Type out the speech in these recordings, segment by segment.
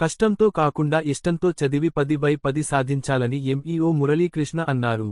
కష్టంతో కాకుండా ఇష్టంతో చదివి పది బై పది సాధించాలని ఎంఈఓ మురళీకృష్ణ అన్నారు.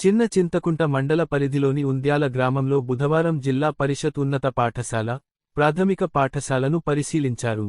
చిన్న చింతకుంట మండల పరిధిలోని ఉంద్యాల గ్రామంలో బుధవారం జిల్లా పరిషత్ ఉన్నత పాఠశాల ప్రాథమిక పాఠశాలను పరిశీలించారు.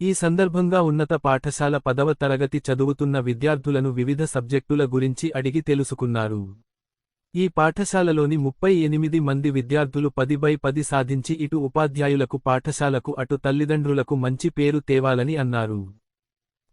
ఈ సందర్భంగా ఉన్నత పాఠశాల పదవ తరగతి చదువుతున్న విద్యార్థులను వివిధ సబ్జెక్టుల గురించి అడిగి తెలుసుకున్నారు. ఈ పాఠశాలలోని ముప్పై ఎనిమిది మంది విద్యార్థులు పది బై పది సాధించి ఇటు ఉపాధ్యాయులకు పాఠశాలకు అటు తల్లిదండ్రులకు మంచి పేరు తేవాలని అన్నారు.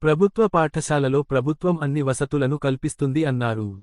ప్రభుత్వ పాఠశాలలో ప్రభుత్వం అన్ని వసతులను కల్పిస్తుంది అన్నారు.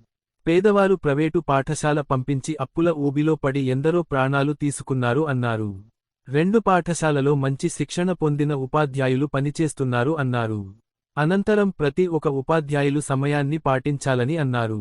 పేదవారు ప్రైవేటు పాఠశాల పంపించి అప్పుల ఊబిలో పడి ఎందరో ప్రాణాలు తీసుకున్నారు అన్నారు. రెండు పాఠశాలలో మంచి శిక్షణ పొందిన ఉపాధ్యాయులు పనిచేస్తున్నారు అన్నారు. అనంతరం ప్రతి ఒక ఉపాధ్యాయులు సమయాన్ని పాటించాలని అన్నారు.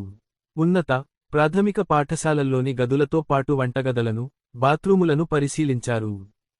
ఉన్నత ప్రాథమిక పాఠశాలల్లోని గదులతో పాటు వంటగదలను బాత్రూములను పరిశీలించారు.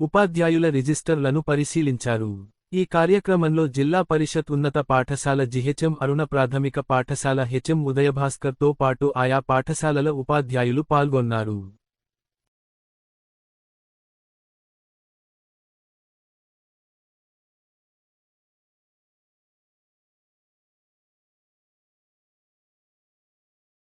ఉపాధ్యాయుల రిజిస్టర్లను పరిశీలించారు. ఈ కార్యక్రమంలో జిల్లా పరిషత్ ఉన్నత పాఠశాల జిహెచ్ఎం అరుణ ప్రాథమిక పాఠశాల హెచ్ఎం ఉదయభాస్కర్తో పాటు ఆయా పాఠశాలల ఉపాధ్యాయులు పాల్గొన్నారు.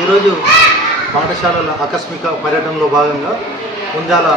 ఈరోజు పాఠశాలల ఆకస్మిక పర్యటనలో భాగంగా ముంజాల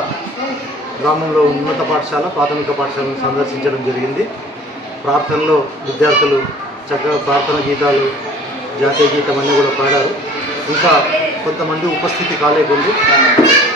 గ్రామంలో ఉన్నత పాఠశాల ప్రాథమిక పాఠశాలను సందర్శించడం జరిగింది. ప్రార్థనలో విద్యార్థులు చక్కగా ప్రార్థన గీతాలు జాతీయ గీతం అన్నీ కూడా పాడారు. ఇంకా కొంతమంది ఉపస్థితి కాలేకుంది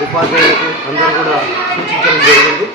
ఉపాధ్యాయులకు అందరూ కూడా సూచించడం జరిగింది.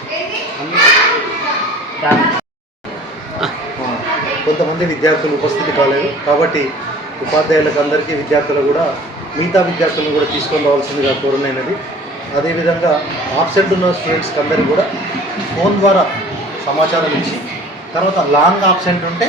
కొంతమంది విద్యార్థులు ఉపస్థితి కాలేదు. కాబట్టి ఉపాధ్యాయులకు అందరికీ విద్యార్థులు కూడా మిగతా విద్యార్థులను కూడా తీసుకొని రావాల్సిందిగా కోరనైనది. అదేవిధంగా ఆబ్సెంట్ ఉన్న స్టూడెంట్స్కి అందరికీ కూడా ఫోన్ ద్వారా సమాచారం ఇచ్చి తర్వాత లాంగ్ ఆబ్సెంట్ ఉంటే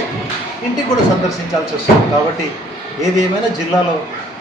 ఇంటికి కూడా సందర్శించాల్సి వస్తుంది. కాబట్టి ఏది ఏమైనా జిల్లాలో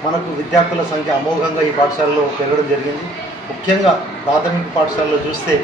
మనకు విద్యార్థుల సంఖ్య అమోఘంగా ఈ పాఠశాలలో పెరగడం జరిగింది. ముఖ్యంగా ప్రాథమిక పాఠశాలలో చూస్తే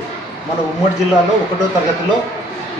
మన ఉమ్మడి జిల్లాలో ఒకటో తరగతిలో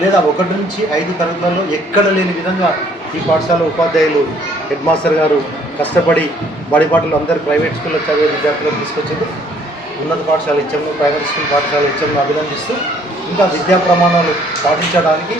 లేదా ఒకటి నుంచి ఐదు తరగతులలో ఎక్కడ లేని విధంగా ఈ పాఠశాల ఉపాధ్యాయులు హెడ్ మాస్టర్ గారు కష్టపడి బడిపాటలు అందరు ప్రైవేట్ స్కూల్లో చదివే విద్యార్థులకు తీసుకొచ్చింది ఉన్నత పాఠశాల ఇచ్చాము ప్రైమరీ స్కూల్ పాఠశాల ఇచ్చాము అభినందిస్తూ ఇంకా విద్యా ప్రమాణాలు పాటించడానికి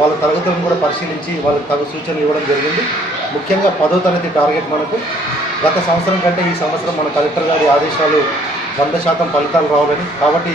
వాళ్ళ తరగతులను కూడా పరిశీలించి వాళ్ళకి తగు సూచనలు ఇవ్వడం జరిగింది. ముఖ్యంగా పదో తరగతి టార్గెట్ మనకు. గత సంవత్సరం కంటే ఈ సంవత్సరం మన కలెక్టర్ గారి ఆదేశాలు వంద శాతం ఫలితాలు రావాలని కాబట్టి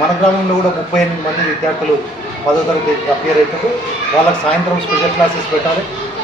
మన గ్రామంలో కూడా ముప్పై ఎనిమిది మంది విద్యార్థులు పదో తరగతి అపియర్ అవుతారు వాళ్ళకి సాయంత్రం స్పెషల్ క్లాసెస్ పెట్టాలి.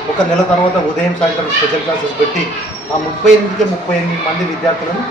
ఒక నెల తర్వాత ఉదయం సాయంత్రం స్పెషల్ క్లాసెస్ పెట్టి ఆ ముప్పై ఎనిమిదికి ముప్పై ఎనిమిది మంది విద్యార్థులను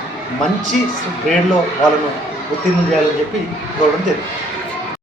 మంచి గ్రేడ్లో వాళ్ళను ఉత్తీర్ణం చేయాలని చెప్పి కోరడం జరిగింది.